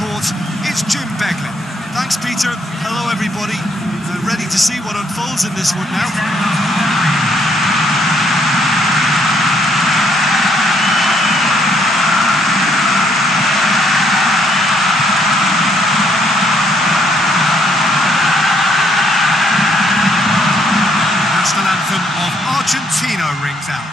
Report it's Jim Beglin. Thanks, Peter. Hello, everybody. Uh, ready to see what unfolds in this one now.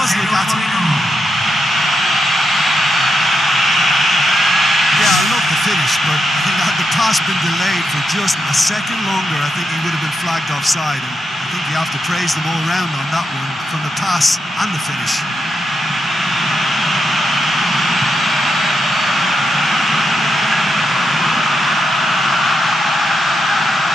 Does look at. Yeah, I love the finish, but I think had the pass been delayed for just a second longer, I think he would have been flagged offside. And I think you have to praise them all round on that one, from the pass and the finish.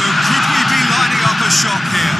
So could we be lining up a shot here?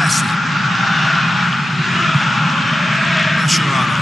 Messi. Mascherano.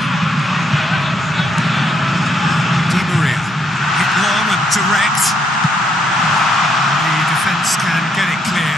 Di Maria. Hit long and direct. The defence can get it clear.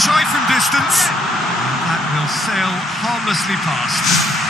Try from distance. And that will sail past.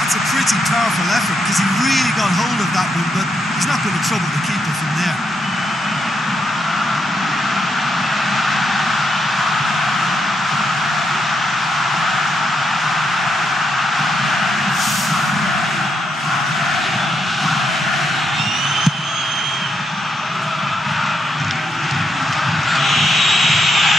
That's a pretty powerful effort because he really got hold of that one, but he's not going to trouble the keeper from there.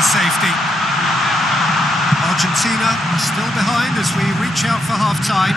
to safety. Argentina are still behind as we reach out for half-time.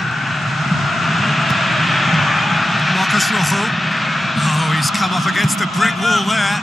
Marcos Rojo. Oh, he's come up against a brick wall there.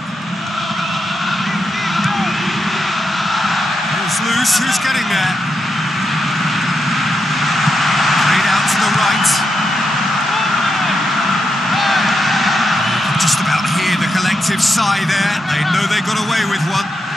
Ball's loose, who's getting there? Played out to the right. Just about here, the collective sigh there. They know they got away with one.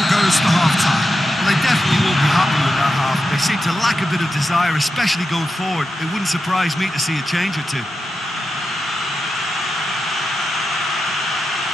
Whistle goes for half-time. Well, they definitely won't be happy with that half. They seem to lack a bit of desire, especially going forward. It wouldn't surprise me to see a change or two.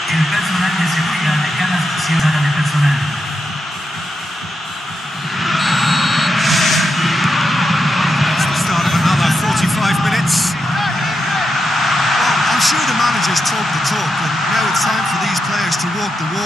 El personal de seguridad de cada estación de.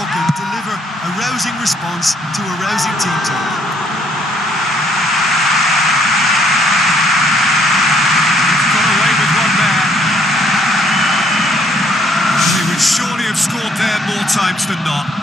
Walk and deliver a rousing response to a rousing team talk. Got away with one there. He would surely have scored there more times than not.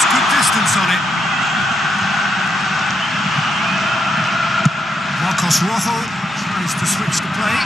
It's good distance on it. Marcos Rojo tries to switch the play.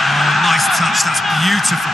Oh, nice touch. That's beautiful.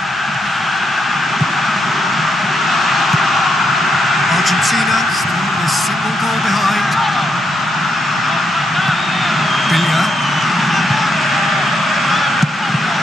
Argentina still a single goal behind. Biglia.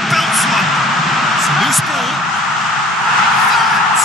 Belts one. It's a loose ball.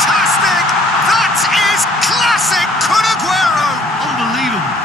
Fantastic! That is classic Kun Aguero! Unbelievable.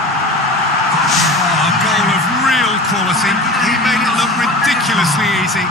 Oh, a goal of real quality. He made it look ridiculously easy.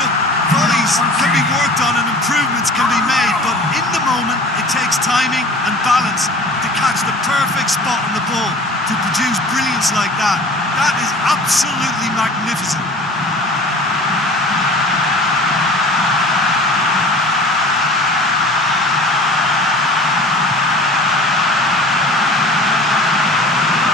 Look, volleys can be worked on and improvements can be made, but in the moment, it takes timing and balance to catch the perfect spot on the ball to produce brilliance like that. That is absolutely magnificent.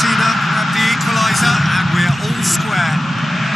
Argentina grab the equaliser and we're all square.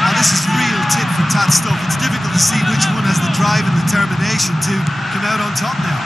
Now, this is real tit for tat stuff. It's difficult to see which one has the drive and determination to come out on top now.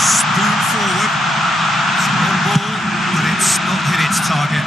Spoon forward. It's on ball, but it's not hit its target.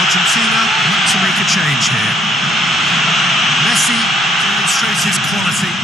Argentina want to make a change here. Messi demonstrates his quality.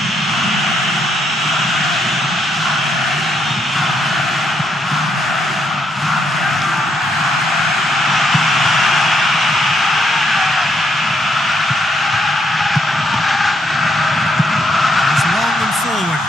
It's long and forward.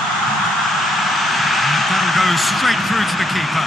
And that'll go straight through to the keeper.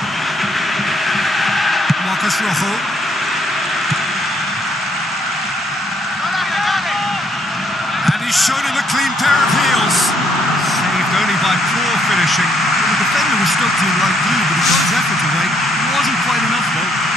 Marcos Rojo. And he's shown him a clean pair of heels. Saved only by poor finishing. The defender was stuck to him like glue, but he got his effort away. It wasn't quite enough, though.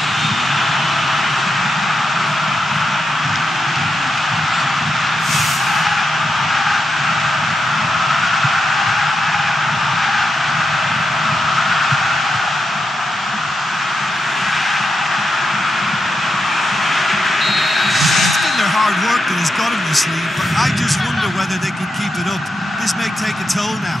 That has got them this lead, but I just wonder whether they can keep it up. This may take a toll now.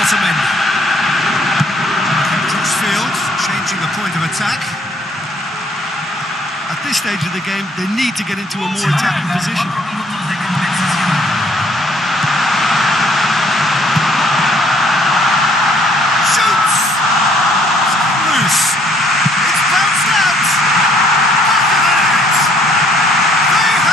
Otamendi. Crossfield, changing the point of attack. At this stage of the game, they need to get into a more Se van a attacking position.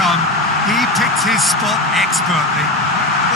Come. He picked his spot expertly.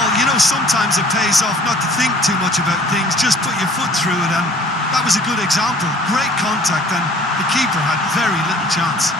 Well, you know, sometimes it pays off not to think too much about things, just put your foot through it, and that was a good example. Great contact, and the keeper had very little chance.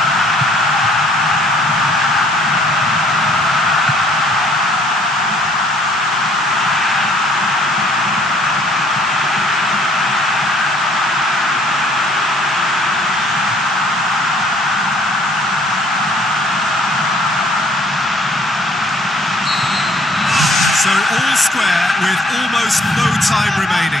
So all square with almost no time remaining.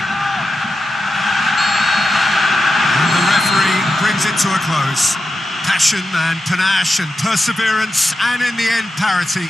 And the referee brings it to a close. Passion and panache and perseverance, and in the end, parity.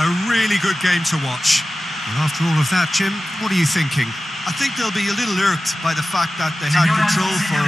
A really good game to watch. And after all of that, Jim, what are you thinking? I think they'll be a little irked by the fact that they had control for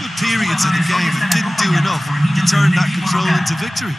good periods of the game and didn't do enough to turn that control into victory.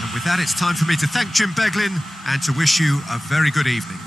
And with that, it's time for me to thank Jim Beglin and to wish you a very good evening.